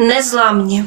Незламні.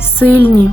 сильні,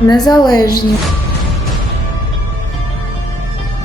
Незалежні.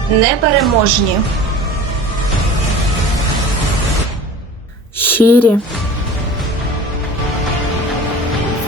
Непереможні. щирі,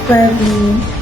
Впевнені.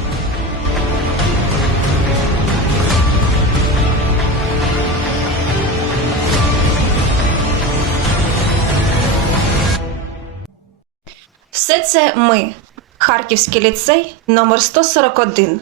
Все це ми, Харківський ліцей номер 141.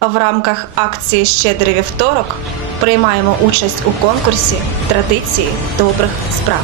В рамках акції Щедрий вівторок приймаємо участь у конкурсі Традиції добрих справ.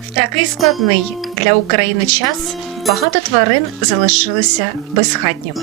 В такий складний для України час багато тварин залишилися безхатніми.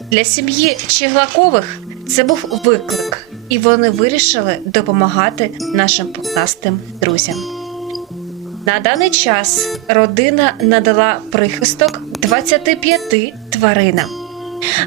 Для сім'ї Чиглакових це був виклик, і вони вирішили допомагати нашим пухнастим друзям. На даний час родина надала прихисток 25 тваринам.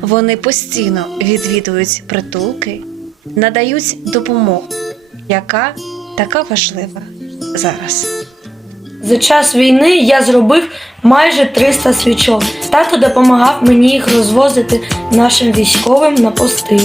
Вони постійно відвідують притулки, надають допомогу, яка така важлива зараз. За час війни я зробив майже 300 свічок. Тато допомагав мені їх розвозити нашим військовим на пости.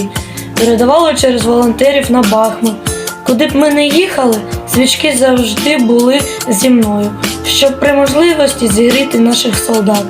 Передавали через волонтерів на Бахмут. Куди б ми не їхали, свічки завжди були зі мною, щоб при можливості зігріти наших солдат.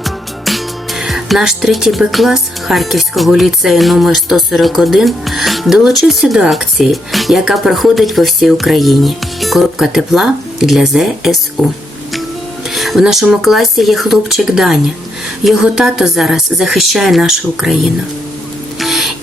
Наш третій Б-клас Харківського ліцею номер 141 долучився до акції, яка проходить по всій Україні. Коробка тепла для ЗСУ. В нашому класі є хлопчик Даня. Його тато зараз захищає нашу Україну.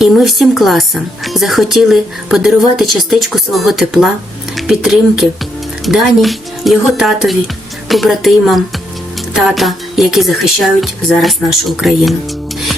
І ми всім класом захотіли подарувати частичку свого тепла, підтримки Дані, його татові, побратимам, тата, які захищають зараз нашу Україну.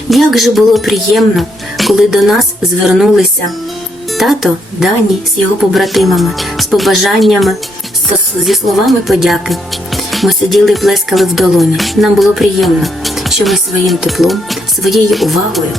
Як же було приємно, коли до нас звернулися тато Дані з його побратимами, з побажаннями, зі словами подяки. Ми сиділи і плескали в долоні. Нам було приємно, що ми своїм теплом, своєю увагою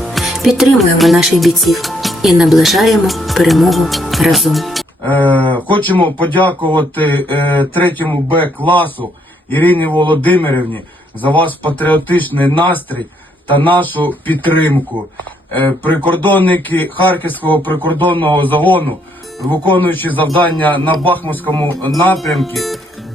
підтримуємо наших бійців і наближаємо перемогу разом. Е, хочемо подякувати е, третьому Б класу Ірині Володимирівні за ваш патріотичний настрій та нашу підтримку. Е, прикордонники Харківського прикордонного загону, виконуючи завдання на Бахмутському напрямку,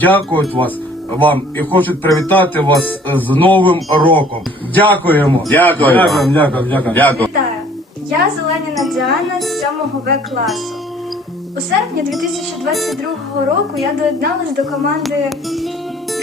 дякують вас вам і хочуть привітати вас з Новим роком. Дякуємо. Дякую. Дякуємо, дякуємо, дякуємо. Дякую. Вітаю! Я Зеленіна Діана з 7 В класу. У серпні 2022 року я доєдналась до команди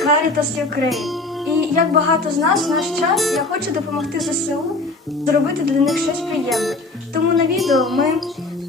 Caritas Ukraine. І як багато з нас в наш час я хочу допомогти ЗСУ зробити для них щось приємне. Тому на відео ми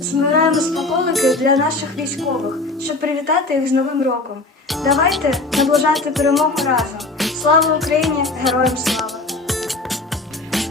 збираємо смаколики для наших військових, щоб привітати їх з Новим роком. Давайте наближати перемогу разом. Слава Україні! Героям слава!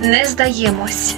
Не здаємось,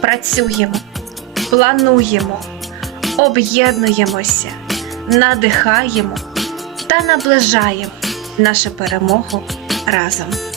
працюємо, плануємо, об'єднуємося, надихаємо та наближаємо нашу перемогу разом.